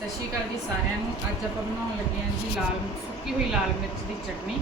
ਸਤਿ ਸ਼੍ਰੀ ਅਕਾਲ ਜੀ ਸਾਰਿਆਂ ਨੂੰ। ਅੱਜ ਆਪਾਂ ਬਣਾਉਣ ਲੱਗੇ ਹਾਂ ਜੀ ਲਾਲ ਸੁੱਕੀ ਹੋਈ ਲਾਲ ਮਿਰਚ ਦੀ ਚਟਨੀ।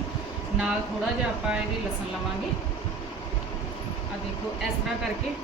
ਨਾਲ ਥੋੜਾ ਜਿਹਾ ਆਪਾਂ ਇਹਦੇ ਲਸਣ ਲਵਾਂਗੇ। ਆ ਦੇਖੋ, ਇਸ ਤਰ੍ਹਾਂ ਕਰਕੇ।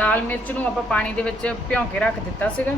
ਲਾਲ ਮਿਰਚ ਨੂੰ ਆਪਾਂ ਪਾਣੀ ਦੇ ਵਿੱਚ ਭਿਉਂ ਕੇ ਰੱਖ ਦਿੱਤਾ ਸੀਗਾ।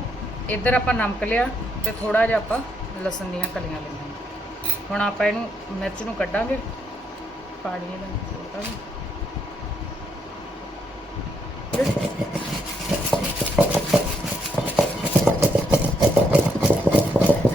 ਇੱਧਰ ਆਪਾਂ ਨਮਕ ਲਿਆ ਤੇ ਥੋੜਾ ਜਿਹਾ ਆਪਾਂ ਲਸਣ ਦੀਆਂ ਕਲੀਆਂ ਲਈਆਂ। ਹੁਣ ਆਪਾਂ ਇਹਨੂੰ ਮਿਰਚ ਨੂੰ ਕੱਢਾਂਗੇ। ਪਾਣੀ ਇਹਦਾ ਨਿਚੋੜਾਂਗੇ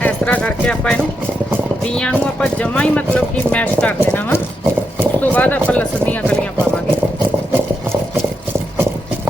ਇਸ ਤਰ੍ਹਾਂ ਕਰਕੇ ਆਪਾਂ ਇਹਨੂੰ ਬੀਆਂ ਨੂੰ ਆਪਾਂ ਜਮਾਂ ਹੀ ਮਤਲਬ ਕਿ ਮੈਸ਼ ਕਰ ਦੇਣਾ ਵਾ। ਉਸ ਤੋਂ ਬਾਅਦ ਆਪਾਂ ਲਸਣ ਦੀਆਂ ਕਲੀਆਂ ਪਾਵਾਂਗੇ।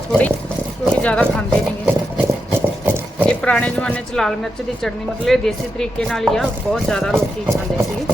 ਥੋੜੀ ਕਿਉਂਕਿ ਜ਼ਿਆਦਾ ਖਾਂਦੇ ਨਹੀਂਗੇ ਇਹ ਪੁਰਾਣੇ ਜ਼ਮਾਨੇ 'ਚ ਲਾਲ ਮਿਰਚ ਦੀ ਚਟਨੀ ਮਤਲਬ ਇਹ ਦੇਸੀ ਤਰੀਕੇ ਨਾਲ ਹੀ ਆ, ਬਹੁਤ ਜ਼ਿਆਦਾ ਲੋਕੀ ਖਾਂਦੇ ਸੀ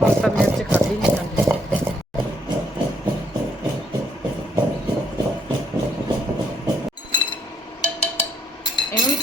ਹੁਣ ਤਾਂ ਮਿਰਚ ਖਾਦੀ ਨਹੀਂ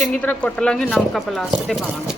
ਚੰਗੀ ਤਰ੍ਹਾਂ ਕੁੱਟ ਲਾਂਗੇ, ਨਮਕ ਆਪਾਂ ਲਾਸਟ ਤੇ ਪਾਵਾਂਗੇ।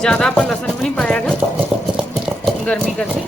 ਜ਼ਿਆਦਾ ਆਪਾਂ ਲਸਣ ਵੀ ਨਹੀਂ ਪਾਇਆਗਾ ਗਰਮੀ ਕਰਕੇ।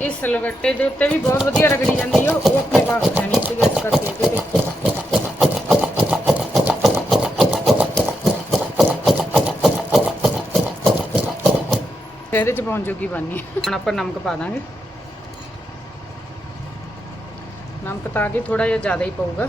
ਇਹ ਸਲਵੱਟੇ ਦੇ ਉੱਤੇ ਵੀ ਬਹੁਤ ਵਧੀਆ ਰਗੜੀ ਜਾਂਦੀ ਆ, ਉਹ ਆਪਣੇ ਪਾਸ ਹੈ ਨਹੀਂ ਇਸ ਕਰਕੇ ਇਹਦੇ ਤੇ ਇਹਦੇ ਚ ਪਾਉਣ ਜੋਗੀ ਬਾਨੀ ਹੁਣ ਆਪਾਂ ਨਮਕ ਪਾ ਦਾਂਗੇ। ਨਮਕ ਤਾਂ ਕਿ ਥੋੜਾ ਜਿਹਾ ਜ਼ਿਆਦਾ ਹੀ ਪਊਗਾ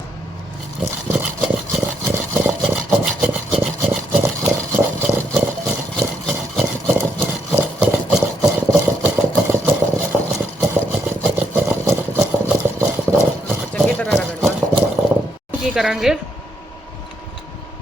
ਚੰਗੀ ਤਰ੍ਹਾਂ ਰਗੜ ਲਾਂਗੇ ਕੀ ਕਰਾਂਗੇ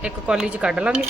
ਇੱਕ ਕੌਲੀ ਚ ਕੱਢ ਲਾਂਗੇ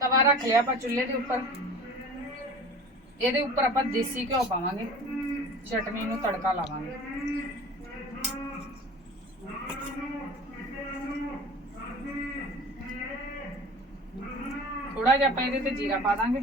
ਤਵਾ ਰੱਖ ਲਿਆ ਆਪਾਂ ਚੁੱਲ੍ਹੇ ਦੇ ਉੱਪਰ ਇਹਦੇ ਉੱਪਰ ਆਪਾਂ ਦੇਸੀ ਘਿਓ ਪਾਵਾਂਗੇ। ਚਟਨੀ ਨੂੰ ਤੜਕਾ ਲਾਵਾਂਗੇ। ਥੋੜਾ ਜਿਹਾ ਆਪਾਂ ਇਹਦੇ ਤੇ ਜੀਰਾ ਪਾ ਦਾਂਗੇ।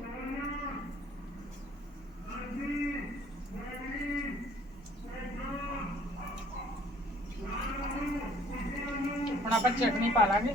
ਹੁਣ ਆਪਾਂ ਚਟਨੀ ਪਾ ਲਾਂਗੇ।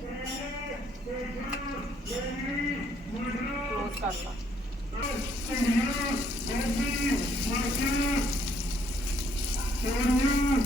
ਕਲੋਜ਼ ਕਰ ਲਾ।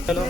ਚਲੋ।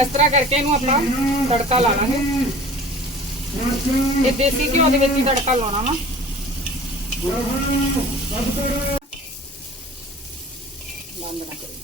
ਇਸ ਤਰ੍ਹਾਂ ਕਰਕੇ ਇਹਨੂੰ ਆਪਾਂ ਤੜਕਾ ਲਾ ਇਹ ਦੇਸੀ ਘਿਓ ਦੇ ਵਿੱਚ ਹੀ ਤੜਕਾ ਲਾਉਣਾ ਵਾ। ਬੰਦ ਨਾ ਕਰੋ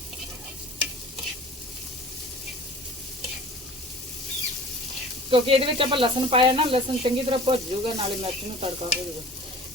ਕਿਉਂਕਿ ਇਹਦੇ ਵਿੱਚ ਆਪਾਂ ਲਸਣ ਪਾਇਆ ਨਾ, ਲਸਣ ਚੰਗੀ ਤਰ੍ਹਾਂ ਭੁੱਜ ਜਾਊਗਾ, ਨਾਲੇ ਮਿਰਚ ਨੂੰ ਤੜਕਾ ਹੋ ਜਾਊਗਾ।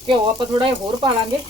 ਘਿਓ ਆਪਾਂ ਥੋੜਾ ਜਿਹਾ ਹੋਰ ਪਾ ਲਾਂਗੇ।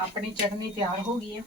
ਆਪਣੀ ਚਟਨੀ ਤਿਆਰ ਹੋ ਗਈ ਹੈ।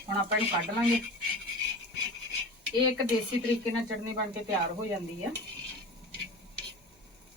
ਹੁਣ ਆਪਾਂ ਇਹਨੂੰ ਕੱਢ ਲਾਂਗੇ। ਇਹ ਇੱਕ ਦੇਸੀ ਤਰੀਕੇ ਨਾਲ ਚਟਨੀ ਬਣ ਕੇ ਤਿਆਰ ਹੋ ਜਾਂਦੀ ਹੈ।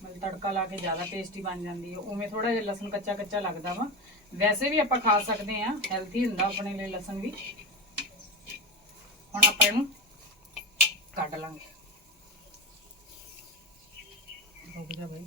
ਮਤਲਬ ਤੜਕਾ ਲਾ ਕੇ ਜ਼ਿਆਦਾ ਟੇਸਟੀ ਬਣ ਜਾਂਦੀ ਹੈ। ਉਵੇਂ ਥੋੜਾ ਜਿਹਾ ਲਸਣ ਕੱਚਾ ਕੱਚਾ ਲੱਗਦਾ ਵਾ। ਵੈਸੇ ਵੀ ਆਪਾਂ ਖਾ ਸਕਦੇ ਆ ਹੈਲਥੀ ਹੁੰਦਾ ਆਪਣੇ ਲਈ ਲਸਣ ਵੀ। ਹੁਣ ਆਪਾਂ ਇਹਨੂੰ ਕੱਢ ਲਾਂਗੇ। ਰੁਕ ਜਾ ਬਈ।